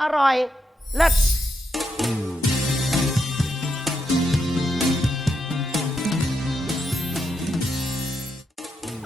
อร่อยเลิศ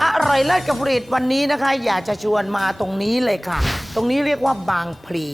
อร่อยเลิศกับผลิตวันนี้นะคะ อยากจะชวนมาตรงนี้เลยค่ะ ตรงนี้เรียกว่าบางพลี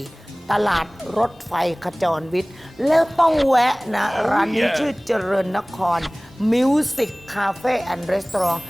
ตลาดรถไฟขจรวิทย์ แล้วต้องแวะนะ ร้านนี้ชื่อเจริญนครมิวสิกคาเฟ่แอนด์รีสอร์ท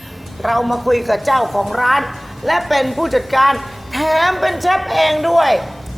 เรามาคุยกับเจ้าของร้าน และเป็นผู้จัดการแถมเป็นเชฟเองด้วย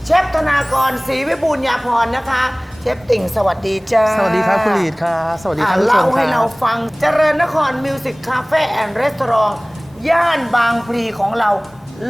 เชฟธนากรศรีวิบูลย์ยาพรนะคะ เชฟติ่งสวัสดีจ้าสวัสดีครับคุณลีดครับสวัสดีอ่าท่านผู้ชเล่ามคให้รัเราบฟังเจริญนครมิวสิกคาเฟ่แอนด์รีสอร์ทย่านบางพลีของเรา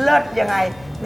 เลิศยังไง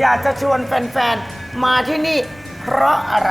อยากจะชวนแฟน ๆ มาที่นี่เพราะอะไร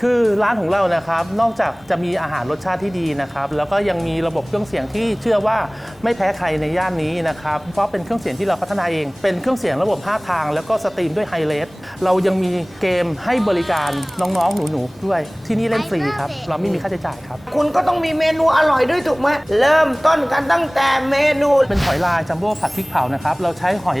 คือร้านของเรานะครับ นอกจากจะมีอาหารรสชาติที่ดีนะครับ แล้วก็ยังมีระบบเครื่องเสียงที่เชื่อว่าไม่แพ้ใครในย่านนี้นะครับ เพราะเป็นเครื่องเสียงที่เราพัฒนาเอง เป็นเครื่องเสียงระบบ 5 ทาง แล้วก็สตรีมด้วยไฮเลสเรายังมีเกมให้บริการน้องๆ หนูๆ ด้วย ที่นี่เล่นฟรีครับ เราไม่มีค่าใช้จ่ายครับ คุณก็ต้องมีเมนูอร่อยด้วยถูกไหมเริ่มต้นกันตั้งแต่เมนู เป็นหอยลายจัมโบ้ผัดพริกเผานะครับ เราใช้หอย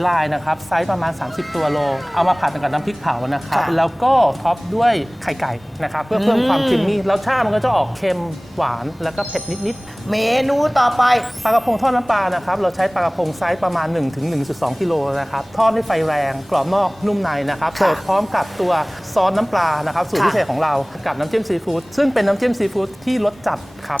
ลายนะครับไซส์ประมาณ 30 ตัวโล เอามาผัดกับน้ำพริกเผานะครับค่ะแล้วก็ท็อปด้วยไข่ไก่นะครับเพื่อเพิ่มความเค็มมี่แล้วชาติมันก็จะออกเค็มหวานแล้วก็เผ็ดนิดเมนูต่อไป ๆปลากระพงทอดน้ำปลานะครับเราใช้ปลากระพงไซส์ประมาณ 1-1.2กิโลนะครับทอดด้วยไฟแรงกรอบนอกนุ่มในนะครับค่ะเสิร์ฟพร้อมกับตัวซอสน้ำปลานะครับสูตรค่ะ พิเศษของเรากับน้ำจิ้มซีฟู้ดซึ่งเป็นน้ำจิ้มซีฟู้ดที่รสจัดครับ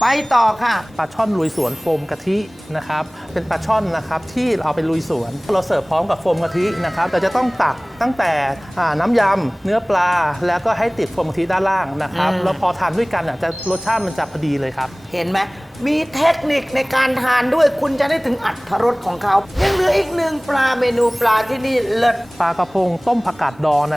ไปต่อค่ะ ปลาช่อนลุยสวนโฟมกะทินะครับเป็นปลาช่อนนะครับที่เราไปลุยสวน เราเสิร์ฟพร้อมกับโฟมกะทินะครับเราจะต้องตักตั้งแต่อ่าน้ำยำเนื้อปลา แล้วก็ให้ติดโฟมกะทิด้านล่างนะครับอืมแล้วพอทานด้วยกันอะจะรสชาติมันจะพอดีเลยครับ เห็นไหมมีเทคนิคในการทานด้วยคุณจะได้ถึงอัตรรสของเขายังเหลืออีกหนึ่งปลาเมนูปลาที่นี่เลิศปลากระพงต้มผักกาดดองน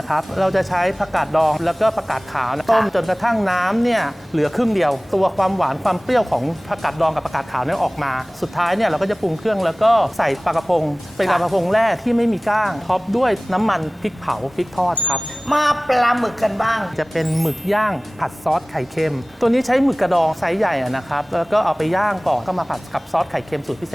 ะครับ เราจะใช้ผักกาดดองแล้วก็ผักกาดขาวนะต้มจนกระทั่งน้ำเนี่ยเหลือครึ่งเดียว ตัวความหวานความเปรี้ยวของผักกาดดองกับผักกาดขาวเนี่ยออกมา สุดท้ายเนี่ยเราก็จะปรุงเครื่องแล้วก็ใส่ปลากระพง เป็นปลากระพงแร่ที่ไม่มีก้างท็อปด้วยน้ำมันพริกเผาพริกทอดครับ มาปลาหมึกกันบ้าง จะเป็นหมึกย่างผัดซอสไข่เค็ม ตัวนี้ใช้หมึกกระดองไซส์ใหญ่อะนะครับแล้วก็เอาไปย่างก่อนก็มาผัดกับซอสไข่เค็มสูตรพิเศ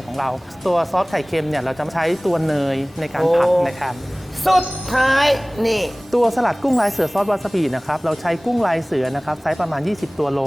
ษของเรา ตัวซอสไข่เค็มเนี่ยเราจะใช้ตัวเนยในการผัดโอ้นะครับสุดท้ายนี่ ตัวสลัดกุ้งลายเสือซอสวาซาบินะครับเราใช้กุ้งลายเสือนะครับไซส์ประมาณ 20 ตัวโล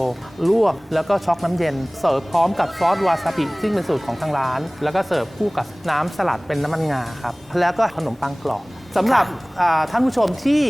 ลวกแล้วก็ช็อกน้ำเย็น เสิร์ฟพร้อมกับซอสวาซาบิซึ่งเป็นสูตรของทางร้าน แล้วก็เสิร์ฟคู่กับน้ำสลัดเป็นน้ำมันงาครับแล้วก็ขนมปังกรอบสำหรับอ่าท่านผู้ชมที่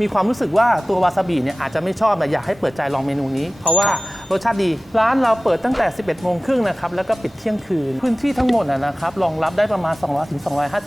มีความรู้สึกว่าตัววาซาบิเนี่ยอาจจะไม่ชอบแต่อยากให้เปิดใจลองเมนูนี้ เพราะว่ารสชาติดี ร้านเราเปิดตั้งแต่ 11โมงครึ่งนะครับแล้วก็ปิดเที่ยงคืน พื้นที่ทั้งหมดนะนะครับรองรับได้ประมาณ 200ถึง250 คนนะค200รั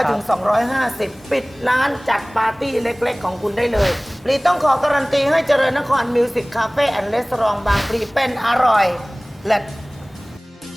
บถึง250 ปิดร้านจัดปาร์ตี้เล็กๆ ของคุณได้เลยปรีต้องขอการันตีให้เจริญนครมิวสิกคาเฟ่แอนด์รีสอร์ทบางปรีเป็นอร่อยเลิศ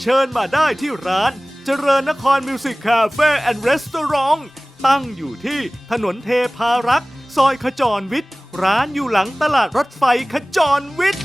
เชิญมาได้ที่ร้านเจริญนครมิวสิกคาเฟ่แอนด์รีสอร์ทตั้งอยู่ที่ถนนเทพารักษ์ ซอยขจรวิทย์ ร้านอยู่หลังตลาดรถไฟขจรวิทย์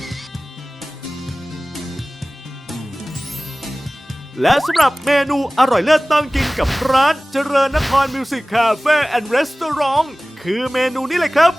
และสำหรับเมนูอร่อยเลิศต้องกินกับร้านเจริญนครมิวสิกคาเฟ่แอนด์รีสอร์ทคือเมนูนี้เลยครับ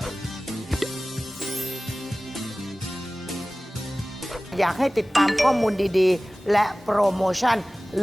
อยากให้ติดตามข้อมูลดีๆ และโปรโมชั่น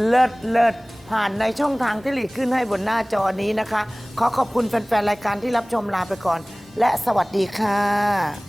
เลิศเลิศ ผ่านในช่องทางที่หลีกขึ้นให้บนหน้าจอนี้นะคะ ขอขอบคุณแฟนๆ รายการที่รับชมลาไปก่อน และสวัสดีค่ะ